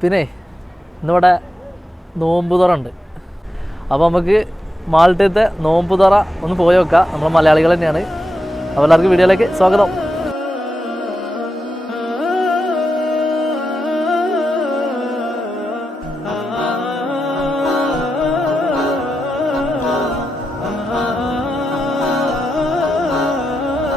പിന്നെ ഇന്നിവിടെ നോമ്പുതുറ ഉണ്ട്. അപ്പോൾ നമുക്ക് മാൾട്ടത്തെ നോമ്പുതറ ഒന്ന് പോയി നോക്കാം. നമ്മൾ മലയാളികൾ തന്നെയാണ്. അപ്പോൾ എല്ലാവർക്കും വീഡിയോയിലേക്ക് സ്വാഗതം.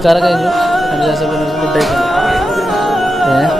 നിസ്കാരം കഴിഞ്ഞു.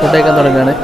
ഫുഡ് കഴിക്കാൻ തുടങ്ങുകയാണ്.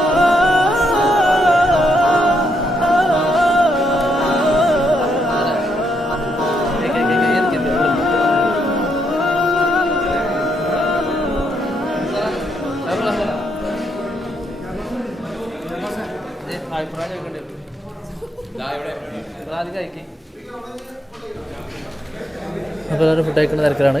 അപ്പോൾ എല്ലാവരും ഫുഡ് കഴിക്കുന്ന തിരക്കിലാണ്.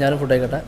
ഞാനും ഫുഡ് കഴിക്കട്ടെ.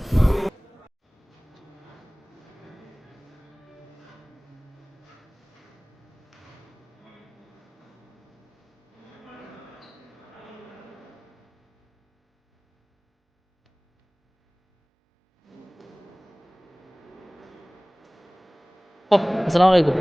ഓ അസ്സാം വലൈക്കും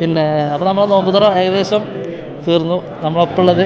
പിന്നെ അപ്പോൾ നമ്മൾ നോമ്പുതറ ഏകദേശം തീർന്നു. നമ്മളൊപ്പം ഉള്ളത്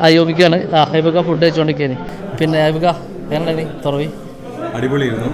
ആ അയ്യോബിക്ക ഫുഡ് കഴിച്ചുകൊണ്ടിരിക്കുകയാണ് പിന്നെ അയ്യോബിക്ക എങ്ങനെ തുറവി. അടിപൊളിയായിരുന്നു.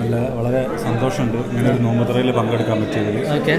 നല്ല വളരെ സന്തോഷമുണ്ട്. ഇങ്ങനൊരു ഒരു നോമ്പുതറയിൽ പങ്കെടുക്കാൻ പറ്റിയത് ഓക്കെ.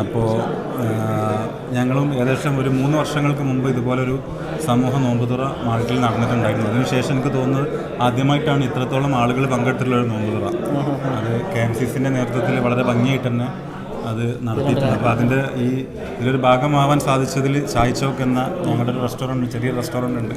അപ്പോൾ ഞങ്ങളും ഏകദേശം ഒരു മൂന്ന് വർഷങ്ങൾക്ക് മുമ്പ് ഇതുപോലൊരു സമൂഹ നോമ്പുതുറ മാർക്കിൽ നടന്നിട്ടുണ്ടായിരുന്നു. അതിനുശേഷം എനിക്ക് തോന്നുന്നത് ആദ്യമായിട്ടാണ് ഇത്രത്തോളം ആളുകൾ പങ്കെടുത്തിട്ടുള്ള ഒരു നോമ്പുതുറ. അത് കെ എം സി സിന്റെ നേതൃത്വത്തിൽ വളരെ ഭംഗിയായിട്ട് തന്നെ അത് നടത്തിയിട്ടുണ്ട്. അപ്പോൾ അതിന്റെ ഈ ഇതിലൊരു ഭാഗമാവാൻ സാധിച്ചതിൽ ചായ് ചോക്ക് എന്ന ഞങ്ങളുടെ ഒരു റെസ്റ്റോറന്റ് ചെറിയ റെസ്റ്റോറന്റ് ഉണ്ട്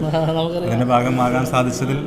അതിന്റെ ഭാഗമാകാൻ സാധിച്ചതിൽ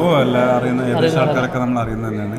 ഓ അല്ല അറിയുന്ന ഏകദേശം ആൾക്കാരൊക്കെ നമ്മൾ അറിയുന്നത് തന്നെയാണ്.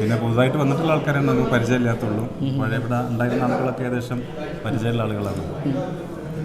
പിന്നെ പുതുതായിട്ട് വന്നിട്ടുള്ള ആൾക്കാരെ നമുക്ക് പരിചയമില്ലാത്തുള്ളൂ. പഴയ ഇവിടെ ഉണ്ടായിരുന്ന ആളുകളൊക്കെ ഏകദേശം പരിചയമുള്ള ആളുകളാണ്.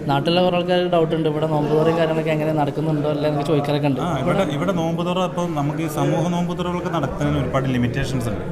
നാട്ടിലെ കുറേ ആൾക്കാർ ഡൗട്ട് ഉണ്ട്. ഇവിടെ നോമ്പ് തുറയും കാര്യങ്ങളൊക്കെ എങ്ങനെ നടക്കുന്നുണ്ടോ അല്ല എന്നൊക്കെ ചോദിക്കാറൊക്കെ ഉണ്ട്. ഇവിടെ ഇവിടെ നോമ്പ് തുറ ഇപ്പം നമുക്ക് ഈ സമൂഹ നോമ്പ് തുറകളൊക്കെ നടത്തുന്നതിന് ഒരുപാട് ലിമിറ്റേഷൻസ് ഉണ്ട്.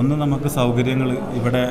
ഒന്ന് നമുക്ക് സൗകര്യങ്ങൾ ഇവിടെ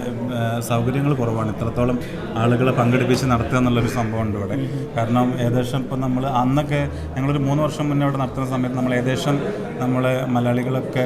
സൗകര്യങ്ങൾ കുറവാണ്. ഇത്രത്തോളം ആളുകളെ പങ്കെടുപ്പിച്ച് നടത്തുക എന്നുള്ളൊരു സംഭവം ഉണ്ട് ഇവിടെ. കാരണം ഏകദേശം ഇപ്പം നമ്മൾ അന്നൊക്കെ ഞങ്ങളൊരു മൂന്ന് വർഷം മുന്നേ ഇവിടെ നടത്തുന്ന സമയത്ത് നമ്മൾ ഏകദേശം നമ്മളെ മലയാളികളൊക്കെ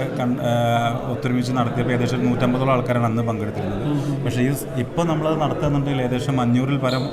ഒത്തൊരുമിച്ച് നടത്തിയപ്പോൾ ഏകദേശം നൂറ്റമ്പതോളം ആൾക്കാരാണ് അന്ന് പങ്കെടുത്തിരുന്നത്. പക്ഷേ ഈ ഇപ്പോൾ നമ്മളത് നടത്തുന്നുണ്ടെങ്കിൽ ഏകദേശം അഞ്ഞൂറിൽ പരം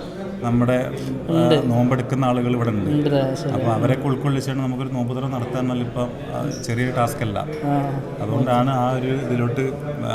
നമ്മുടെ നോമ്പെടുക്കുന്ന ആളുകൾ ഇവിടെ ഉണ്ട്. അപ്പോൾ അവരൊക്കെ ഉൾക്കൊള്ളിച്ചാണ് നമുക്കൊരു നോമ്പുതറ നടത്താൻ ഇപ്പം ചെറിയ ടാസ്ക് അല്ല അതുകൊണ്ടാണ് ആ ഒരു ഇതിലോട്ട്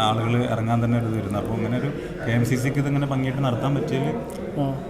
ആളുകൾ ഇറങ്ങാൻ തന്നെ ഒരു ഇത് വരുന്നത്. അപ്പോൾ ഇങ്ങനെ ഒരു കെ എം സി സിക്ക് ഇതിങ്ങനെ ഭംഗിയായിട്ട് നടത്താൻ പറ്റിയതിൽ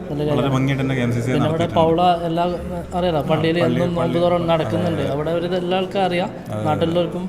കാര്യം വളരെ ഭംഗിയായിട്ട് തന്നെ കെ എം സി സി പിന്നെ പൗള എല്ലാ അറിയാലോ? പള്ളിയിൽ എന്നും നടക്കുന്നുണ്ട്. അവിടെ ഒരു എല്ലാ ആൾക്കാരും അറിയാം. നാട്ടിലുള്ളവർക്കും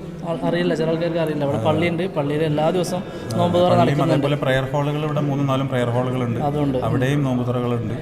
അറിയില്ല ചില ആൾക്കാർക്ക് അറിയില്ല. ഇവിടെ പള്ളിയുണ്ട് പള്ളിയിൽ എല്ലാ ദിവസവും നോമ്പ് തുറ നടക്കുന്നുണ്ട്. പ്രയർ പ്രെയർ ഹാളുകൾ ഇവിടെ മൂന്നും നാലും പ്രയർ ഹാളുകളുണ്ട് അതുകൊണ്ട് അവിടെയും നോമ്പ് തുറകളുണ്ട്.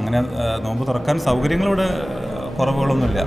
അങ്ങനെ നോമ്പ് തുറക്കാൻ സൗകര്യങ്ങൾ ഇവിടെ കുറവുകളൊന്നുമില്ല.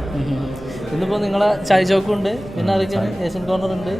ഇന്നിപ്പോൾ നിങ്ങളെ ചായ ചോക്കുണ്ട് പിന്നെ അറിയിക്കാൻ ഏഷ്യൻ കോർണർ ഉണ്ട്.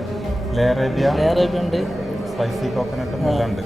ലേറേബിയ ഉണ്ട്. സ്പൈസി കോക്കനട്ട് ഉണ്ട്.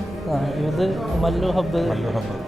ഇത് മല്ലു ഹബ്ബ്.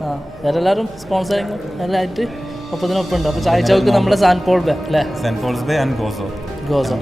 ആ വേറെല്ലാവരും സ്പോൺസറിങ്ങും എല്ലാം ആയിട്ട് ഒപ്പത്തിനൊപ്പം ഉണ്ട് അപ്പോൾ ചായ ചോക്ക് നമ്മുടെ സാൻ പോൾ ബേ അല്ലേ? Saint Paul's Bay and Gozo Gozo.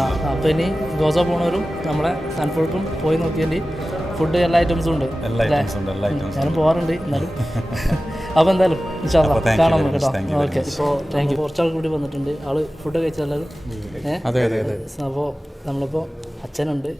ആ അപ്പോൾ ഇനി ഗോസ പോണവരും നമ്മളെ സാൻ പോൾക്കും പോയി നോക്കിയാൽ ഫുഡ് എല്ലാ ഐറ്റംസും ഉണ്ട്. ഞാനും പോകാറുണ്ട് എന്നാലും. അപ്പോൾ എന്തായാലും കാണാം നമുക്ക് കേട്ടോ. ഓക്കെ ഇപ്പോൾ താങ്ക് യു കുറച്ചാൾ കൂടി വന്നിട്ടുണ്ട്. ആൾ ഫുഡ് കഴിച്ചെല്ലാവരും ഏഹ് അപ്പോൾ നമ്മളിപ്പോൾ അച്ഛനുണ്ട്.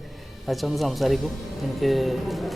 അച്ഛൻ ഒന്ന് സംസാരിക്കും. എനിക്ക്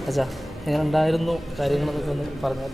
അച്ഛാ എങ്ങനെ ഉണ്ടായിരുന്നു കാര്യങ്ങളൊക്കെ ഒന്ന് പറഞ്ഞാൽ?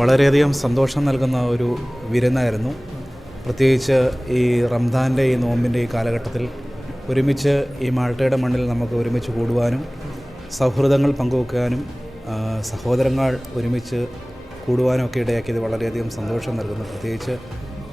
വളരെയധികം സന്തോഷം നൽകുന്ന ഒരു വിരുന്നായിരുന്നു. പ്രത്യേകിച്ച് ഈ റംദാന്റെ ഈ നോമ്പിന്റെ ഈ കാലഘട്ടത്തിൽ ഒരുമിച്ച് ഈ മാൾട്ടയുടെ മണ്ണിൽ നമുക്ക് ഒരുമിച്ച് കൂടുവാനും സൗഹൃദങ്ങൾ പങ്കുവെക്കാനും സഹോദരങ്ങൾ ഒരുമിച്ച് കൂടുവാനും ഒക്കെ ഇടയാക്കിയത് വളരെയധികം സന്തോഷം നൽകുന്നു. പ്രത്യേകിച്ച്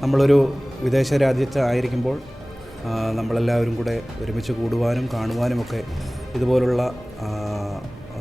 നമ്മളൊരു വിദേശ രാജ്യത്ത് ആയിരിക്കുമ്പോൾ നമ്മളെല്ലാവരും കൂടെ ഒരുമിച്ച് കൂടുവാനും കാണുവാനുമൊക്കെ ഇതുപോലുള്ള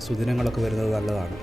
സുദിനങ്ങളൊക്കെ വരുന്നത് നല്ലതാണ്.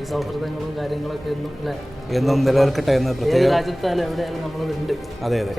ഈ സൗഹൃദങ്ങളും കാര്യങ്ങളൊക്കെ എന്നും അല്ലേ? എന്നും നിലനിൽക്കട്ടെ എന്ന് പ്രത്യേകം അതെ അതെ.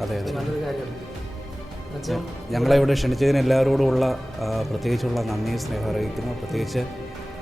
അതെ അതെ. ഞങ്ങളെ ഇവിടെ ക്ഷണിച്ചതിന് എല്ലാവരോടുമുള്ള പ്രത്യേകിച്ചുള്ള നന്ദി സ്നേഹം അറിയിക്കുന്നു. പ്രത്യേകിച്ച്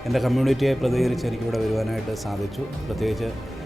എന്റെ കമ്മ്യൂണിറ്റിയെ പ്രതികരിച്ച് എനിക്കിവിടെ വരുവാനായിട്ട് സാധിച്ചു. പ്രത്യേകിച്ച്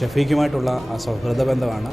ഷഫീഖുമായിട്ടുള്ള ആ സൗഹൃദ ബന്ധമാണ്.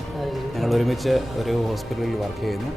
ഞങ്ങൾ ഒരുമിച്ച് ഒരു ഹോസ്പിറ്റലിൽ വർക്ക് ചെയ്യുന്നു.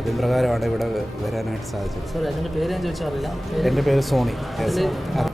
അതിൻ പ്രകാരമാണ് ഇവിടെ വരാനായിട്ട് സാധിച്ചത്. എന്റെ പേര് സോണി.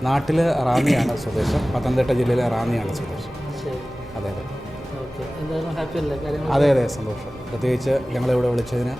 നാട്ടിൽ റാന്നിയാണ് സ്വദേശം. പത്തനംതിട്ട ജില്ലയിലെ റാന്നിയാണ് സ്വദേശം. അതെ അതെ. ഓക്കെ. എന്തായാലും ഹാപ്പി അല്ലേ? കാര്യങ്ങൾ അതെ അതെ. സന്തോഷം. പ്രത്യേകിച്ച് ഞങ്ങളിവിടെ വിളിച്ചതിന്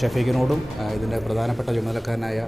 ഷഫീഖിനോടും ഇതിന്റെ പ്രധാനപ്പെട്ട ചുമതലക്കാരനായ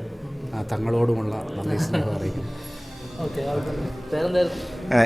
തങ്ങളോടുമുള്ള നന്ദി സ്നേഹം അറിയിക്കുന്നു. ഓക്കെ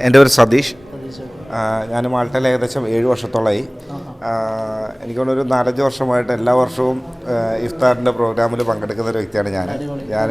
എന്റെ പേര് സതീഷ്. ഞാൻ മാൾട്ടയിൽ ഏകദേശം ഏഴ് വർഷത്തോളമായി എനിക്കൊരു എനിക്ക് ഒരു നാലഞ്ച് വർഷമായിട്ട് എല്ലാ വർഷവും ഇഫ്താറിന്റെ പ്രോഗ്രാമിൽ പങ്കെടുക്കുന്ന ഒരു വ്യക്തിയാണ് ഞാൻ. ഞാൻ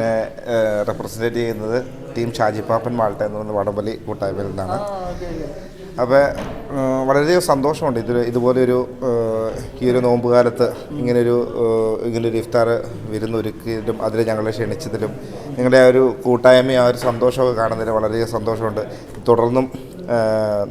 റെപ്രസെന്റേറ്റ് ചെയ്യുന്നത് ടീം ഷാജിപ്പാപ്പൻ മാൾട്ട എന്ന് പറയുന്ന വടംവലി കൂട്ടായ്മയിൽ നിന്നാണ്. അപ്പോൾ വളരെയധികം സന്തോഷമുണ്ട്. ഇതിൽ ഇതുപോലൊരു ഈ ഒരു നോമ്പുകാലത്ത് ഇങ്ങനൊരു ഇങ്ങനൊരു ഇഫ്താർ വിരുന്നൊരുക്കിയതിലും അതിൽ ഞങ്ങളെ ക്ഷണിച്ചതിലും നിങ്ങളുടെ ആ ഒരു കൂട്ടായ്മയും ആ ഒരു സന്തോഷമൊക്കെ കാണുന്നതിൽ വളരെയധികം സന്തോഷമുണ്ട്. തുടർന്നും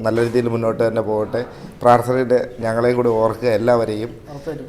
നല്ല രീതിയിൽ മുന്നോട്ട് തന്നെ പോകട്ടെ. പ്രാർത്ഥനയുടെ ഞങ്ങളെയും കൂടി ഓർക്കുക എല്ലാവരെയും.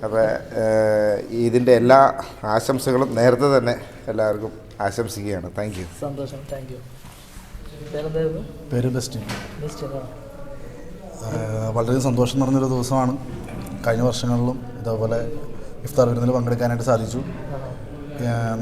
അപ്പോൾ ഇതിന്റെ എല്ലാ ആശംസകളും നേരത്തെ തന്നെ എല്ലാവർക്കും ആശംസിക്കുകയാണ്. Thank you. സന്തോഷം. Thank you. പേര് ബെസ്റ്റ് ബെസ്റ്റ് വളരെ സന്തോഷം നിറഞ്ഞൊരു ദിവസമാണ്. കഴിഞ്ഞ വർഷങ്ങളിലും ഇതേപോലെ ഇഫ്താർ വിരുന്നിൽ പങ്കെടുക്കാനായിട്ട് സാധിച്ചു.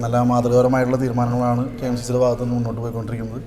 നല്ല മാതൃകാപരമായിട്ടുള്ള തീരുമാനങ്ങളാണ് കെ എം സി സിയുടെ ഭാഗത്തു നിന്ന് മുന്നോട്ട് പോയിക്കൊണ്ടിരിക്കുന്നത്.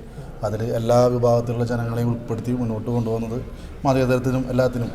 അതിൽ എല്ലാ വിഭാഗത്തിലുള്ള ജനങ്ങളെയും ഉൾപ്പെടുത്തി മുന്നോട്ട് കൊണ്ടുപോകുന്നത് മതേതരത്തിനും എല്ലാത്തിനും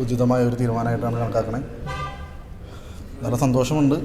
ഉചിതമായ ഒരു തീരുമാനമായിട്ടാണ് കണക്കാക്കണേ. നല്ല സന്തോഷമുണ്ട്.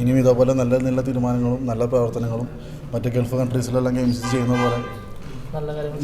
ഇനിയും ഇതേപോലെ നല്ല നല്ല തീരുമാനങ്ങളും നല്ല പ്രവർത്തനങ്ങളും മറ്റ് ഗൾഫ് കൺട്രീസിലെല്ലാം കെ എം സി സി ചെയ്യുന്ന പോലെ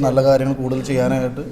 നല്ല കാര്യങ്ങൾ കൂടുതൽ ചെയ്യാനായിട്ട്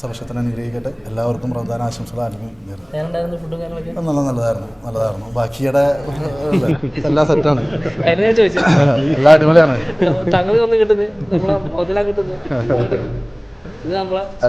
സർവശക്തനെ അനുഗ്രഹിക്കട്ടെ. എല്ലാവർക്കും പ്രധാന ആശംസകൾ കാര്യങ്ങളൊക്കെ? നല്ല നല്ലതായിരുന്നു നല്ലതായിരുന്നു. ബാക്കിയുടെ എല്ലാ സെറ്റാണ് എല്ലാ അടിപൊളിയാണ്.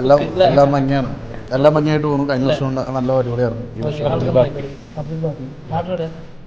എല്ലാം എല്ലാം ഭംഗിയാണ്. എല്ലാം ഭംഗിയായിട്ട് പോകുന്നു കഴിഞ്ഞ വർഷം കൊണ്ട് നല്ല അടിപൊളിയായിരുന്നു. ഈ വർഷം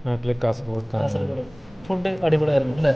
നാട്ടിലെ കാസർഗോഡ് ഫുഡ് അടിപൊളിയായിരുന്നു അല്ലേ?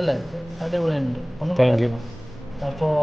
അല്ലേ? യു അപ്പോൾ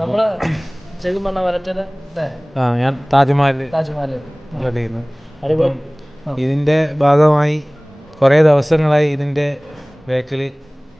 നമ്മളെ ശരിക്കും പറഞ്ഞാൽ ആ ഞാൻ താജ്മഹൽ താജ്മഹൽ ചെയ്യുന്നു ഇതിന്റെ ഭാഗമായി കുറേ ദിവസങ്ങളായി ഇതിന്റെ ബേക്കിൽ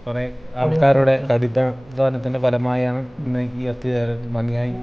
കുറേ ആൾക്കാരുടെ കഠിനാധ്വാനത്തിന്റെ ഫലമായാണ് ഇന്ന് ഈ ഒത്തുചേരൽ ഭംഗിയായി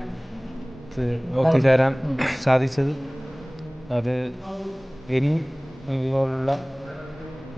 ഒത്തുചേരാൻ സാധിച്ചത്. അത് ഇനി ഇതുപോലുള്ള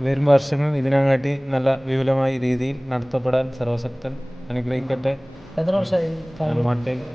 വരും വർഷങ്ങൾ ഇതിനെക്കാട്ടി നല്ല വിപുലമായ രീതിയിൽ നടത്തപ്പെടാൻ സർവശക്തൻ അനുഗ്രഹിക്കട്ടെ. എത്ര വർഷമായി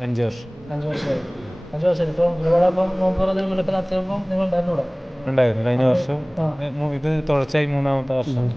അഞ്ച് വർഷം. അഞ്ച് വർഷമായി. അഞ്ച് വർഷം ഇപ്പോൾ ഒരുപാടപ്പം നോമ്പ് തുറന്നതിന് മുന്നൊക്കെ നടത്തിയപ്പോൾ നിങ്ങൾ ഉണ്ടായിരുന്നു ഇവിടെ ഉണ്ടായിരുന്നു. കഴിഞ്ഞ വർഷം ഇത് തുടർച്ചയായി മൂന്നാമത്തെ വർഷം.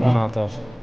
മൂന്നാമത്തെ വർഷം.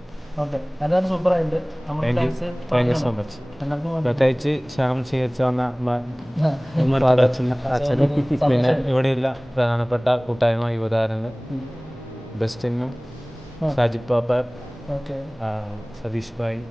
പ്രത്യേകിച്ച് ശ്യാം സ്വീകരിച്ചു വന്ന. അച്ഛനും പിന്നെ ഇവിടെയുള്ള പ്രധാനപ്പെട്ട കൂട്ടായ്മ യുവതാരങ്ങൾ. ബെസ്റ്റിനും ഓക്കെ. ആ, സതീഷ് ഭായ്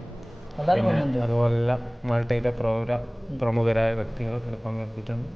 പിന്നെ അതുപോലുള്ള മൾട്ടയിലെ പ്രമുഖ പ്രമുഖരായ വ്യക്തികൾ ഇതിൽ പങ്കെടുത്തിട്ടുണ്ട്.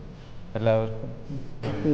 എല്ലാവർക്കും.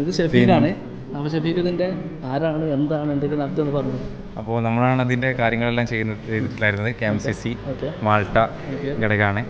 ഇത് ഷെഫീഖാണ് അപ്പോൾ ഷെഫീഖ് ഇതിന്റെ ആരാണ് എന്താണ് എന്തൊക്കെ നടത്തുന്നത് പറഞ്ഞു? അപ്പോൾ നമ്മളാണ് അതിന്റെ കാര്യങ്ങളെല്ലാം ചെയ്യുന്നത് ചെയ്തിട്ടുണ്ടായിരുന്നത്. K M C C Malta ഘടകമാണ്.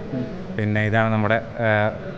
പിന്നെ ഇതാണ് നമ്മുടെ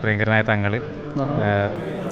പ്രിയങ്കരനായ തങ്ങൾ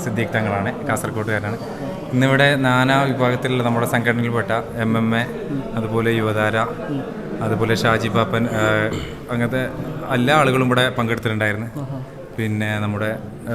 സിദ്ദീഖ് തങ്ങളാണ് കാസർഗോഡുകാരാണ് ഇന്നിവിടെ നാനാ വിഭാഗത്തിലുള്ള നമ്മുടെ സംഘടനയിൽപ്പെട്ട എം എം എ അതുപോലെ യുവതാര അതുപോലെ ഷാജി പാപ്പൻ അങ്ങനത്തെ എല്ലാ ആളുകളും ഇവിടെ പങ്കെടുത്തിട്ടുണ്ടായിരുന്നു. പിന്നെ നമ്മുടെ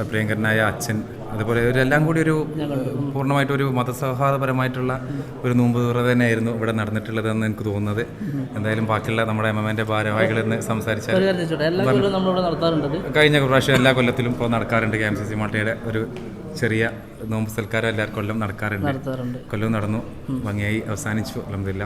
പ്രിയങ്കരനായ അച്ഛൻ അതുപോലെ ഇവരെല്ലാം കൂടി ഒരു പൂർണമായിട്ട് ഒരു മതസൗഹാർദ്ദപരമായിട്ടുള്ള ഒരു നോമ്പ് തുറ തന്നെയായിരുന്നു ഇവിടെ നടന്നിട്ടുള്ളതെന്ന് എനിക്ക് തോന്നുന്നത്. എന്തായാലും ബാക്കിയുള്ള നമ്മുടെ എം എം എന്റെ ഭാരവാഹികൾ എന്ന് സംസാരിച്ചാൽ കഴിഞ്ഞ പ്രാവശ്യം എല്ലാ കൊല്ലത്തിലും ഇപ്പോൾ നടക്കാറുണ്ട് കെ എം സി സി മാട്ടയുടെ ഒരു ചെറിയ നോമ്പ് സൽക്കാരം എല്ലാ കൊല്ലം നടക്കാറുണ്ട്. നടത്താറുണ്ട്. കൊല്ലം നടന്നു. ഭംഗിയായി അവസാനിച്ചു. അലഹമില്ല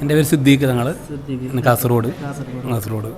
എന്റെ പേര് സിദ്ദീഖ് ഞങ്ങൾ സിദ്ദീഖ്. കാസർഗോഡ്. കാസർഗോഡ്. കാസർഗോഡ്.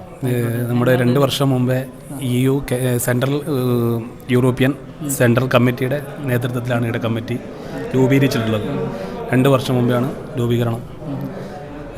നമ്മുടെ രണ്ട് വർഷം മുമ്പേ E U central European central കമ്മിറ്റിയുടെ നേതൃത്വത്തിലാണ് ഇവിടെ കമ്മിറ്റി രൂപീകരിച്ചിട്ടുള്ളത്. രണ്ട് വർഷം മുമ്പെയാണ് രൂപീകരണം.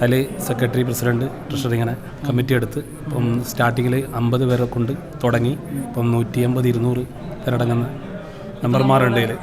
അതിൽ സെക്രട്ടറി പ്രസിഡന്റ് ട്രഷറി ഇങ്ങനെ കമ്മിറ്റി എടുത്ത് ഇപ്പം സ്റ്റാർട്ടിങ്ങിൽ അമ്പത് പേരെ കൊണ്ട് തുടങ്ങി. ഇപ്പം നൂറ്റി അമ്പത് ഇരുന്നൂറ് പേരടങ്ങുന്ന മെമ്പർമാരുണ്ട് ഇതിൽ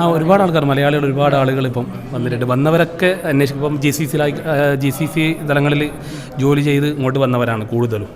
ആ ഒരുപാട് ആൾക്കാർ മലയാളികൾ ഒരുപാട് ആളുകൾ ഇപ്പം വന്നിട്ടുണ്ട്. വന്നവരൊക്കെ അന്വേഷിക്കും. ഇപ്പം ജി സി സിയിലായി ജി സി സി തലങ്ങളിൽ ജോലി ചെയ്ത് ഇങ്ങോട്ട് വന്നവരാണ് കൂടുതലും.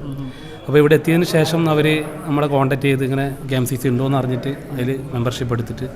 അപ്പോൾ ഇവിടെ എത്തിയതിന് ശേഷം അവർ നമ്മളെ കോൺടാക്ട് ചെയ്ത് ഇങ്ങനെ കെ എം സി സി ഉണ്ടോ എന്ന് അറിഞ്ഞിട്ട് അതിൽ മെമ്പർഷിപ്പ് എടുത്തിട്ട്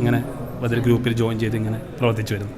ഇങ്ങനെ അതിൽ ഗ്രൂപ്പിൽ ജോയിൻ ചെയ്ത് ഇങ്ങനെ പ്രവർത്തിച്ചു വരുന്നു.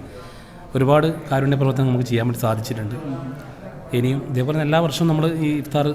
ഒരുപാട് കാരുണ്യ പ്രവർത്തനം നമുക്ക് ചെയ്യാൻ വേണ്ടി സാധിച്ചിട്ടുണ്ട്. ഇനിയും ഇതേപോലെ എല്ലാ വർഷവും നമ്മൾ ഈ ഇഫ്താർ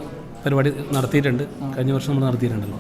പരിപാടി നടത്തിയിട്ടുണ്ട്. കഴിഞ്ഞ വർഷം നമ്മൾ നടത്തിയിട്ടുണ്ടല്ലോ.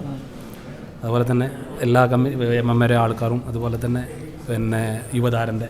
അതുപോലെ തന്നെ എല്ലാ കമ്മി എം എം എ ആൾക്കാരും അതുപോലെ തന്നെ പിന്നെ യുവതാരന്റെ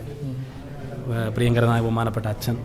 പ്രിയങ്കരനായ ബഹുമാനപ്പെട്ട അച്ഛൻ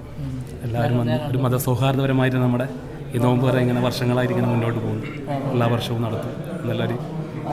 എല്ലാവരും വന്ന് ഒരു മതസൗഹാർദ്ദപരമായിട്ട് നമ്മുടെ ഈ നോമ്പ് വരെ ഇങ്ങനെ വർഷങ്ങളായിട്ട് ഇങ്ങനെ മുന്നോട്ട് പോകുന്നു. എല്ലാ വർഷവും നടത്തും. എന്നുള്ളൊരു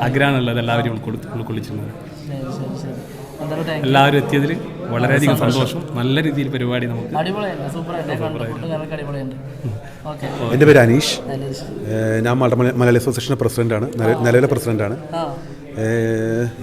ആഗ്രഹമാണുള്ളത് എല്ലാവരും ഉൾക്കൊള്ളി ഉൾക്കൊള്ളിച്ചിരുന്നത് ശരി ശരി ശരി എന്തായാലും താങ്ക് എല്ലാവരും എത്തിയതിൽ വളരെയധികം സന്തോഷം. നല്ല രീതിയിൽ പരിപാടി നമുക്ക് എന്റെ എന്റെ പേര് അനീഷ്. അനീഷ്. ഞാൻ മലയാള മലയാളി അസോസിയേഷന്റെ പ്രസിഡന്റാണ് നില- നിലവിലെ പ്രസിഡന്റാണ്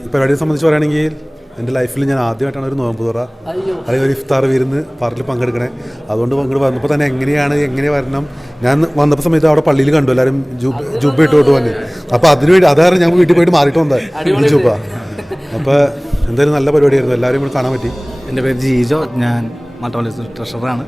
ഈ പരിപാടിയെ സംബന്ധിച്ച് പറയുകയാണെങ്കിൽ എന്റെ ലൈഫിൽ ഞാൻ ആദ്യമായിട്ടാണ് ഒരു നോമ്പ് തുറ. അയ്യോ. അല്ലെങ്കിൽ ഒരു ഇഫ്താർ വിരുന്ന് പാർട്ടിൽ പങ്കെടുക്കണേ. അതുകൊണ്ട് അങ്ങോട്ട് വന്നപ്പോൾ തന്നെ എങ്ങനെയാണ് എങ്ങനെ വരണം? ഞാൻ വന്നപ്പോൾ സമയത്ത് അവിടെ പള്ളിയിൽ കണ്ടു എല്ലാവരും ജൂബ ജുബ് ഇട്ടോട്ട് വന്നു. അപ്പോൾ അതിനുവേണ്ടി വേണ്ടി അതായിരുന്നു ഞങ്ങൾ വീട്ടിൽ പോയിട്ട് മാറിയിട്ട് വന്നത്. ജൂബ. അപ്പോൾ എന്തായാലും നല്ല പരിപാടിയായിരുന്നു. എല്ലാവരും കൂടി കാണാൻ പറ്റി. എന്റെ പേര് ജീജോ. ഞാൻ മാട്ടോളിസ് ട്രഷറാണ്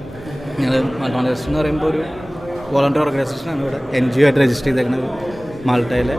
ഞങ്ങൾ മാട്ടോളിസ് എന്ന് പറയുമ്പോൾ ഒരു വോളണ്ടിയർ ഓർഗനൈസേഷനാണ് ഇവിടെ. എൻ ജി ഒ ആയിട്ട് രജിസ്റ്റർ ചെയ്തേക്കുന്നത് മാൾട്ടയിലെ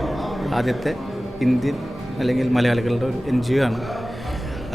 ആദ്യത്തെ ഇന്ത്യൻ അല്ലെങ്കിൽ മലയാളികളുടെ ഒരു എൻ ജി ഒ ആണ്.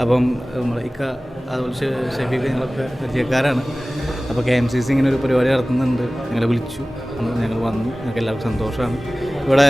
അപ്പം നമ്മൾ ഇക്ക അതുപോലെ ഷെഫീഖ് ഞങ്ങളൊക്കെ പരിചയക്കാരാണ്. അപ്പോൾ കെ എം സി സി ഇങ്ങനെ ഒരു പരിപാടി നടത്തുന്നുണ്ട്. ഞങ്ങളെ വിളിച്ചു. അന്ന് ഞങ്ങൾ വന്നു. ഞങ്ങൾക്ക് എല്ലാവർക്കും സന്തോഷമാണ്. ഇവിടെ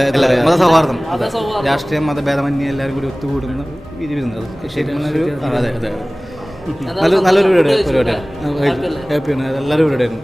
മതസൗഹാർദ്ദം. അതെ. രാഷ്ട്രീയ മതഭേദമന്യേ എല്ലാവരും കൂടി ഒത്തുകൂടുന്ന രീതി വരുന്നത്. ശരിയാണ് ഒരു അതെ അതെ അതെ. നല്ല നല്ലൊരു പരിപാടി പരിപാടിയാണ്. ഹാപ്പിയാണ്. എല്ലാവരും പരിപാടിയായിരുന്നു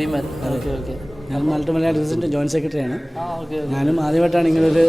വിമൽ ഓക്കെ ഓക്കെ. ഞാൻ മൾട്ടി മലയാളീസിന്റെ ജോയിന്റ് സെക്രട്ടറിയാണ്. ആണ് ഓക്കെ ഞാനും ആദ്യമായിട്ടാണ് ഇങ്ങനൊരു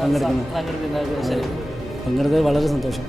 പങ്കെടുക്കുന്നത്. പങ്കെടുത്തത് വളരെ സന്തോഷം.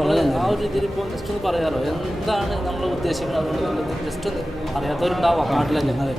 വളരെ ആ ഒരു രീതിയിൽ ഇപ്പോൾ ജസ്റ്റ് ഒന്ന് പറയാമോ എന്താണ് നമ്മൾ ഉദ്ദേശിക്കുന്നത്? അതുകൊണ്ട് ജസ്റ്റ് ഒന്ന് അറിയാത്തവരുണ്ടാവാം നാട്ടിലല്ലേ അതെ.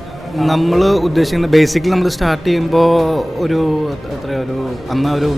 നമ്മൾ ഉദ്ദേശിക്കുന്ന ബേസിക്കലി നമ്മൾ സ്റ്റാർട്ട് ചെയ്യുമ്പോൾ ഒരു എത്ര ഒരു അന്ന് ഒരു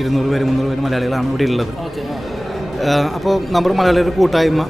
ഇരുന്നൂറ് പേര് മുന്നൂറ് പേര് മലയാളികളാണ് ഇവിടെ ഉള്ളത്. അപ്പോൾ നമ്മൾ മലയാളിയുടെ കൂട്ടായ്മ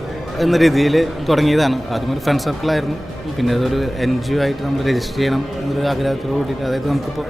എന്ന രീതിയിൽ തുടങ്ങിയതാണ്. ആദ്യം ഒരു ഫ്രണ്ട് സർക്കിളായിരുന്നു പിന്നെ അതൊരു എൻ ജി ഒ ആയിട്ട് നമ്മൾ രജിസ്റ്റർ ചെയ്യണം എന്നൊരു ആഗ്രഹത്തോട് കൂടിയിട്ട് അതായത് നമുക്കിപ്പോൾ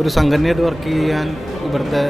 ഒരു സംഘടനയായിട്ട് വർക്ക് ചെയ്യാൻ ഇവിടുത്തെ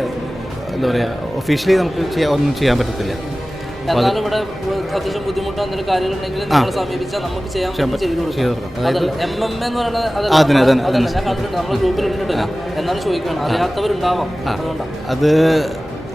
എന്താ പറയുക ഒഫീഷ്യലി നമുക്ക് ചെയ്യാൻ ഒന്നും ചെയ്യാൻ പറ്റത്തില്ല. എന്നാലും ഇവിടെ അത്യാവശ്യം ബുദ്ധിമുട്ടോ എന്തെങ്കിലും കാര്യങ്ങളുണ്ടെങ്കിൽ സമീപിച്ചാൽ നമുക്ക് ചെയ്യാൻ ചെയ്തു കൊടുക്കാം. എം എം എന്ന് പറയുന്നത് കണ്ടിട്ടുണ്ട് നമ്മുടെ ഗ്രൂപ്പിൽ ഇട്ടിട്ടില്ല എന്നാലും ചോദിക്കണം അറിയാത്തവരുണ്ടാവാം അതുകൊണ്ടാണ് അത്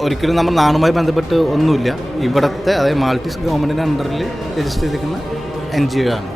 ഒരിക്കലും നമ്മൾ നാണുമായി ബന്ധപ്പെട്ട് ഒന്നുമില്ല. ഇവിടുത്തെ അതായത് മാൾട്ടീസ് ഗവൺമെന്റിന്റെ അണ്ടറിൽ രജിസ്റ്റർ ചെയ്തിരിക്കുന്ന എൻ ജി ഒ ആണ്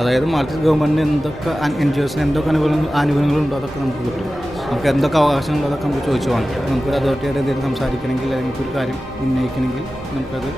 അതായത് മാൾട്ടീസ് ഗവൺമെന്റിന് എന്തൊക്കെ എൻ ജി ഒസിന് എന്തൊക്കെ അനുകൂലങ്ങൾ ആനുകൂല്യങ്ങളുണ്ടോ അതൊക്കെ നമുക്ക് കിട്ടും. നമുക്ക് എന്തൊക്കെ അവകാശങ്ങളോ അതൊക്കെ നമുക്ക് ചോദിച്ചു പോകാം നമുക്കൊരു അതോറിറ്റിയുടെ എന്തെങ്കിലും സംസാരിക്കണമെങ്കിൽ അല്ലെങ്കിൽ ഒരു കാര്യം ഉന്നയിക്കണമെങ്കിൽ നമുക്കത്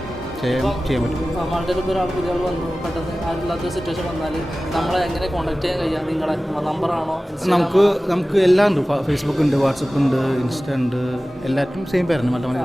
ചെയ്യാൻ ചെയ്യാൻ പറ്റും. നമ്മളുടെ ഇപ്പോൾ ഒരാൾ പുതിയ ആൾ വന്നു. പെട്ടെന്ന് ആരില്ലാത്ത സിറ്റുവേഷൻ വന്നാൽ നമ്മളെ എങ്ങനെ കോൺടാക്ട് ചെയ്യാൻ കഴിയാം? നിങ്ങളെ നമ്പറാണോ നമുക്ക് നമുക്ക് എല്ലാം ഉണ്ട്. ഫേസ്ബുക്ക് ഉണ്ട് വാട്സപ്പ് ഉണ്ട് ഇൻസ്റ്റ ഉണ്ട്. എല്ലാറ്റും സെയിം പേരാണ് മറ്റേ നമുക്ക്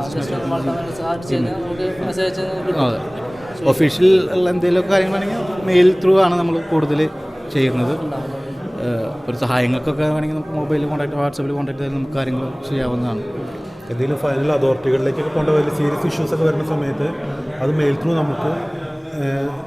മെസ്സേജ് അതെ. ഒഫീഷ്യൽ ഉള്ള എന്തെങ്കിലുമൊക്കെ കാര്യങ്ങളാണെങ്കിൽ മെയിൽ ത്രൂ ആണ് നമ്മൾ കൂടുതൽ ചെയ്യുന്നത്. ഒരു സഹായങ്ങൾക്കൊക്കെ വേണമെങ്കിൽ നമുക്ക് മൊബൈലിൽ കോൺടാക്ട് വാട്സപ്പിൽ കോൺടാക്ട് ചെയ്താൽ നമുക്ക് കാര്യങ്ങൾ ചെയ്യാവുന്നതാണ്. എന്തെങ്കിലും ഫൈനൽ അതോറിറ്റികളിലേക്കൊക്കെ പോകേണ്ട വലിയ സീരിയസ് ഇഷ്യൂസ് ഒക്കെ വരുന്ന സമയത്ത് അത് മെയിൽ ത്രൂ നമുക്ക്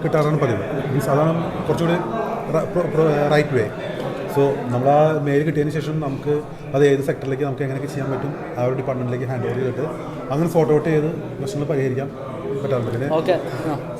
കിട്ടാറാണ് പതിവ്. മീൻസ് അതാണ് കുറച്ചുകൂടി റൈറ്റ് വേ സോ നമ്മൾ ആ മെയിൽ കിട്ടിയതിന് ശേഷം നമുക്ക് അത് ഏത് സെക്ടറിലേക്ക് നമുക്ക് എങ്ങനെയൊക്കെ ചെയ്യാൻ പറ്റും ആ ഒരു ഡിപ്പാർട്ട്മെന്റിലേക്ക് ഹാൻഡ് ഓവർ ചെയ്തിട്ട് അങ്ങനെ ഫോട്ടോ ഔട്ട് ചെയ്ത് പ്രശ്നങ്ങൾ പരിഹരിക്കാൻ പറ്റാറുണ്ട് പിന്നെ ഓക്കെ.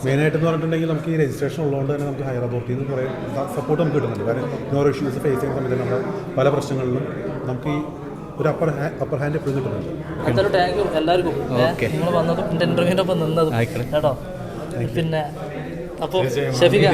മെയിനായിട്ടെന്ന് പറഞ്ഞിട്ടുണ്ടെങ്കിൽ നമുക്ക് ഈ രജിസ്ട്രേഷൻ ഉള്ളതുകൊണ്ട് തന്നെ നമുക്ക് ഹയർ അതോറിറ്റിയിൽ നിന്ന് കുറേ സപ്പോർട്ട് നമുക്ക് കിട്ടുന്നുണ്ട്. കാരണം ഇന്നോർ ഇഷ്യൂസ് ഫേസ് ചെയ്യുന്ന സമയത്ത് നമ്മുടെ പല പ്രശ്നങ്ങളിലും നമുക്ക് ഈ ഒരു അപ്പർ അപ്പർ ഹാൻഡ് എപ്പോഴും കിട്ടുന്നുണ്ട്. താങ്ക് യു എല്ലാവർക്കും. നിങ്ങൾ വന്നതും എന്റെ ഇന്റർവ്യൂവിന്റെ ഒപ്പം നിന്നതും. കേട്ടോ? പിന്നെ അപ്പോൾ ഷെഫിക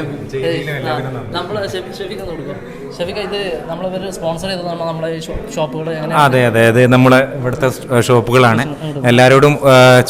നമ്മൾ ഷെഫിക ഒന്ന് കൊടുക്കുക ഷെഫിക ഇത് നമ്മളിവർ സ്പോൺസർ ചെയ്തതാണ് നമ്മളെ ഷോപ്പുകൾ അതെ അതെ അതെ. നമ്മളെ ഇവിടുത്തെ ഷോപ്പുകളാണ്. എല്ലാവരോടും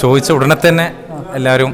ചോദിച്ച ഉടനെ തന്നെ എല്ലാവരും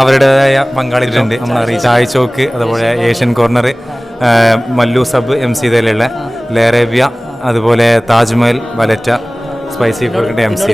അവരുടേതായ പങ്കാളിട്ടുണ്ട് നമ്മുടെ ചായ ചോക്ക് അതുപോലെ Asian corner Mallu sub M C ഇതിലുള്ള ലേറേബ്യ അതുപോലെ താജ്മഹൽ വലറ്റ സ്പൈസി ഫുഡിന്റെ എം സി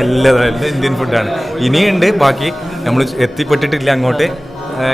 എല്ലാം ഇന്ത്യൻ ഫുഡാണ് ഇനിയുണ്ട് ബാക്കി നമ്മൾ എത്തിപ്പെട്ടിട്ടില്ല അങ്ങോട്ട്.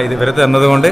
ഇതുവരെ തന്നതുകൊണ്ട്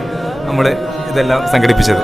നമ്മൾ ഇതെല്ലാം സംഘടിപ്പിച്ചത്.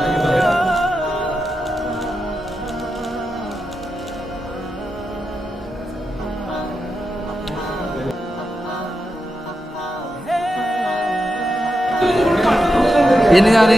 ഇനി ഞാൻ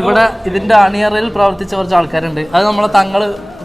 ഇവിടെ ഇതിന്റെ അണിയറയിൽ പ്രവർത്തിച്ച കുറച്ച് ആൾക്കാരുണ്ട്. അത് നമ്മളെ തങ്ങൾ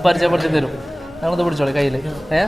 പരിചയപ്പെടുത്തി തരും. ഞങ്ങളത് പിടിച്ചോളെ കയ്യിൽ ഏ?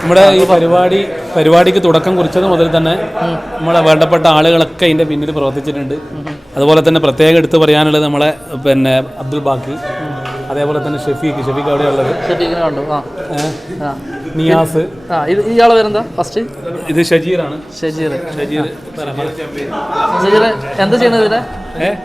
നമ്മുടെ ഈ പരിപാടി പരിപാടിക്ക് തുടക്കം കുറിച്ചത് മുതൽ തന്നെ നമ്മളെ വേണ്ടപ്പെട്ട ആളുകളൊക്കെ അതിന്റെ പിന്നിൽ പ്രവർത്തിച്ചിട്ടുണ്ട്. അതുപോലെ തന്നെ പ്രത്യേകം എടുത്ത് പറയാനുള്ളത് നമ്മളെ പിന്നെ അബ്ദുൽ ബാക്കി അതേപോലെ തന്നെ ഷെഫീഖ്. ഷെഫീഖ് അവിടെയുള്ളത് ഷെഫീഖിനെ കണ്ടു. ആ. ആ. നിയാസ്. ആ ഇത് ഇയാളെ പേരെന്താ? ഫസ്റ്റ് ഇത് ഷജീറാണ്. ഷജീർ ഷജീർ ഷജീർ എന്താ ചെയ്യണത് ഇവിടെ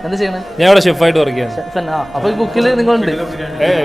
എന്താ ഞാൻ ഇവിടെ ഷെഫായിട്ട് വർക്ക് ചെയ്യാൻ ഷെഫൻ ആ. അപ്പോൾ ഈ കുക്കിൽ നിങ്ങളുണ്ട്?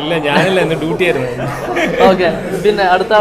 ഇല്ല ഞാനില്ല ഡ്യൂട്ടി ആയിരുന്നു. ഓക്കെ. പിന്നെ അടുത്ത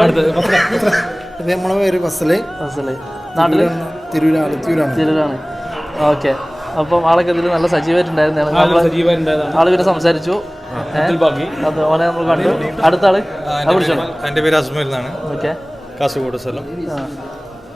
നമ്മളെ പേര് ഫസൽ. തിരൂരാണ്. ഓക്കെ. അപ്പം ആളൊക്കെ ഇതിൽ നല്ല സജീവമായിട്ടുണ്ടായിരുന്നതാണ് നമ്മൾ ആൾ പിന്നെ സംസാരിച്ചു. അത് ഓനെ നമ്മൾ കണ്ടു. അടുത്ത ആൾ? എന്റെ പേര് അസ്മൽ എന്നാണ്. ഓക്കെ. കാസർഗോഡ് സ്ഥലം.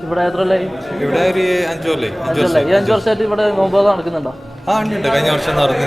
ഇവിടെ എത്ര ഇവിടെ ഒരു അഞ്ചു കൊല്ലേ അഞ്ചു കൊല്ലേ ഈ അഞ്ചു വർഷമായിട്ട് ഇവിടെ നോമ്പ് നടക്കുന്നുണ്ടോ? ആ ഉണ്ട്. കഴിഞ്ഞ വർഷം നടന്നു.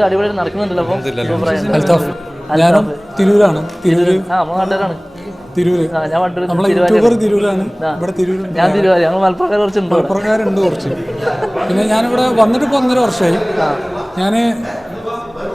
അടിപൊളി നടക്കുന്നുണ്ടല്ലോ അപ്പം. ഞാനും തിരൂരാണ്. തിരൂര്. ആ നമ്മൾ നാട്ടുകാരാണ്. തിരൂര്. ആ, ഞാൻ വണ്ടൂര് നമ്മളെ തിരുവാതിര. യൂട്യൂബർ തിരൂരാണ്. ഇവിടെ തിരൂര്. മലപ്പുറക്കാരുണ്ട് കുറച്ച് പിന്നെ ഞാനിവിടെ വന്നിട്ട് ഇപ്പോൾ ഒന്നര വർഷമായി. ഞാൻ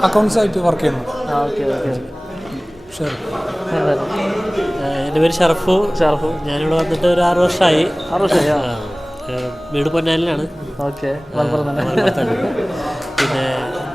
അക്കൗണ്ട്സ് ആയിട്ട് വർക്ക് ചെയ്യുന്നു ഓക്കെ ഓക്കെ എന്റെ പേര് ഷറഫു ഷറഫു ഞാനിവിടെ വന്നിട്ട് ഒരു ആറ് വർഷമായി ആറ് വർഷമായി. വീട് പൊന്നാലിലാണ് ഓക്കെ പിന്നെ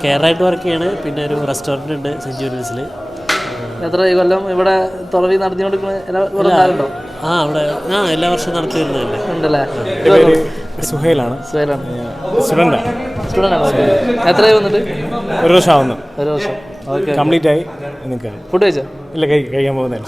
കെയറായിട്ട് വർക്ക് ചെയ്യാണ്. പിന്നെ ഒരു റെസ്റ്റോറന്റ് ഉണ്ട് സെന്റ് ജോർജസിൽ എത്ര ഈ കൊല്ലം ഇവിടെ തുറവി നടത്തിക്കൊണ്ടിരിക്കുന്ന എല്ലാ ആ അവിടെ ആ എല്ലാ വർഷവും നടത്തി വരുന്നതല്ലേ. ഉണ്ടല്ലേ? സുഹൈലാണ്. സുഹൈലാണ്. സ്റ്റുഡന്റാണ്. എത്രയായി വന്നിട്ട്? ഒരു വർഷം ആവുന്നു. ഒരു വർഷം. ഓക്കെ കംപ്ലീറ്റ് ആയി നിൽക്കുകയാണ് ഫുഡ് കഴിച്ചോ? ഇല്ല കഴി കഴിക്കാൻ പോകുന്നില്ല.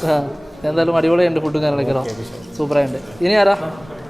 എന്തായാലും അടിപൊളിയുണ്ട് ഫുഡും കാര്യങ്ങളൊക്കെ സൂപ്പറായിട്ടുണ്ട്. ഇനി ആരാ?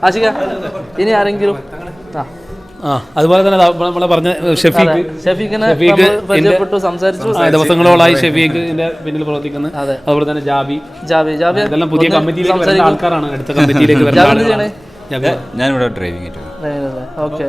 ആശിക ഇനി ആരെങ്കിലും? ആ. ആ അതുപോലെ തന്നെ നമ്മളെ പറഞ്ഞ ഷെഫീഖ്. ഷെഫീഖിനെ പരിചയപ്പെട്ടു, സംസാരിച്ചു. ആ, ദിവസങ്ങളോളായി ഷെഫീഖ് ഇതിന്റെ പിന്നിൽ പ്രവർത്തിക്കുന്നത് അതുപോലെ തന്നെ ജാബി. ജാബി ജാബി ഇതെല്ലാം പുതിയ കമ്മിറ്റിയിലേക്ക്. ആൾക്കാരാണ് അടുത്ത കമ്മിറ്റിയിലേക്ക് വരുന്ന ഞാൻ എന്ത് ആളുകളാണ്. ചെയ്യണേ? ഞാനിവിടെ ഡ്രൈവിംഗ് ആയിട്ട് ഓക്കെ.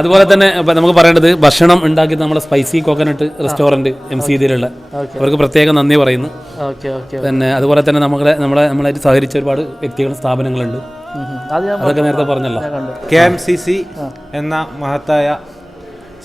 അതുപോലെ തന്നെ നമുക്ക് പറയേണ്ടത് ഭക്ഷണം ഉണ്ടാക്കി നമ്മുടെ spicy coconut restaurant M C ഇതിലുള്ള അവർക്ക് പ്രത്യേകം നന്ദി പറയുന്നു. ഓക്കെ ഓക്കെ പിന്നെ അതുപോലെ തന്നെ നമ്മളെ നമ്മളെ നമ്മളായിട്ട് സഹകരിച്ച ഒരുപാട് വ്യക്തികളും സ്ഥാപനങ്ങളുണ്ട്. അതൊക്കെ നേരത്തെ പറഞ്ഞല്ലോ. കെ എം സി സി എന്ന മഹത്തായ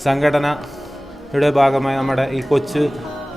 സംഘടനയുടെ ഭാഗമായി നമ്മുടെ ഈ കൊച്ചു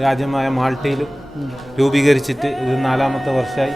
രാജ്യമായ മാൾട്ടയിലും രൂപീകരിച്ചിട്ട് ഇത് നാലാമത്തെ വർഷമായി.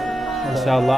ഇൻഷാല്ല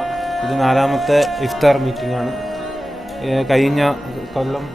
ഇത് നാലാമത്തെ ഇഫ്താർ മീറ്റിംഗ് ആണ് കഴിഞ്ഞ കൊല്ലം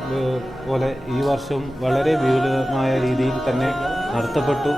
പോലെ ഈ വർഷവും വളരെ വിപുലമായ രീതിയിൽ തന്നെ നടത്തപ്പെട്ടു.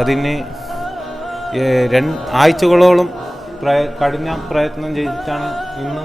അതിന് രണ്ട് ആഴ്ചകളോളം പ്രയ കഠിന പ്രയത്നം ചെയ്തിട്ടാണ് ഇന്ന്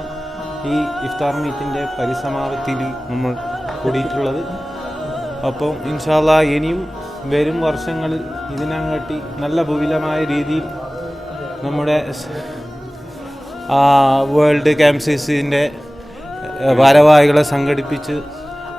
ഈ ഇഫ്താർ മീറ്റിന്റെ പരിസമാപ്തിയിൽ നമ്മൾ കൂടിയിട്ടുള്ളത്. അപ്പം ഇൻഷാല്ല ഇനിയും വരും വർഷങ്ങളിൽ ഇതിനങ്ങാട്ടി നല്ല വിപുലമായ രീതിയിൽ നമ്മുടെ വേൾഡ് ക്യാമ്പ് സിസിന്റെ ഭാരവാഹികളെ സംഘടിപ്പിച്ച്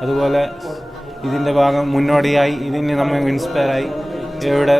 അതുപോലെ ഇതിന്റെ ഭാഗം മുന്നോടിയായി ഇതിന് നമ്മൾ ഇൻസ്പയറായി. ഇവിടെ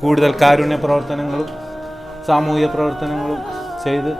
കൂടുതൽ കാരുണ്യ പ്രവർത്തനങ്ങളും സാമൂഹിക പ്രവർത്തനങ്ങളും ചെയ്ത്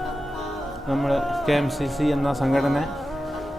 നമ്മൾ കെ എം സി സി എന്ന സംഘടന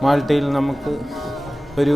മാൾട്ടയിൽ നമുക്ക് ഒരു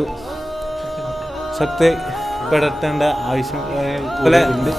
ശക്തിപ്പെടുത്തേണ്ട ആവശ്യം ഏഹ്, പോലെ ഉണ്ട്.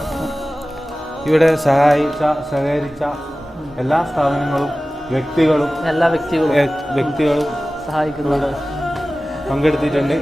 ഇവിടെ സഹായിച്ച സഹകരിച്ച എല്ലാ സ്ഥാപനങ്ങളും വ്യക്തികളും എല്ലാ വ്യക്തികളും വ്യക്തികളും സഹായിക്കുന്നുണ്ട് പങ്കെടുത്തിട്ടുണ്ട്.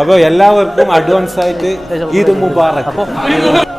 അപ്പോൾ എല്ലാവർക്കും അഡ്വാൻസ് ആയിട്ട് ഈദ് മുബാറക്. അപ്പോൾ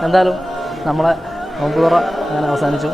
എന്തായാലും നമ്മളെ നോമ്പുതുറ അങ്ങനെ അവസാനിച്ചു.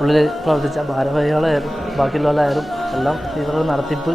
ഉള്ളിൽ പ്രവർത്തിച്ച ഭാരവാഹികളായാലും ബാക്കിയുള്ളവരായാലും എല്ലാം ഇവരുടെ നടത്തിപ്പ്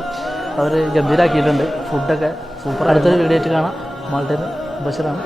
അവർ ഗംഭീരാക്കിയിട്ടുണ്ട്. ഫുഡൊക്കെ സൂപ്പർ. അടുത്തൊരു വീഡിയോ ആയിട്ട് കാണാം. മാൾട്ടേന്ന് ബഷറാണ്.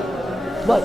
ബൈ.